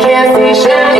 can't see shine.